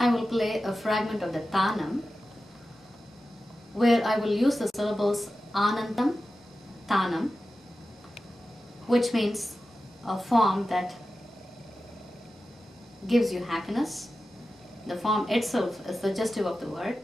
I will play a fragment of the Tanam where I will use the syllables Anantam, Tanam, which means a form that gives you happiness. The form itself is suggestive of the word.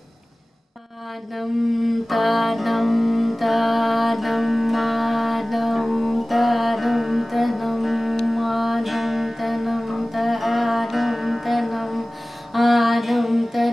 Tanam, tanam, tanam,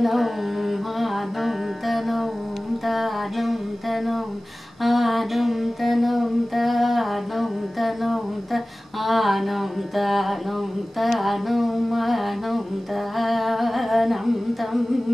anam, tanam, anam, tanam, tanam, tanam, anam, tanam, tanam, tanam, ta- anam, tanam, tanam, anam, tanam, tam,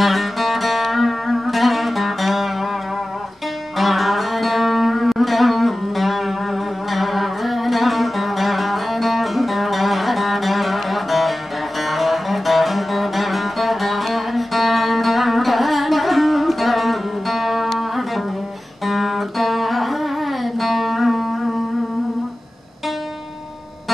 Bye.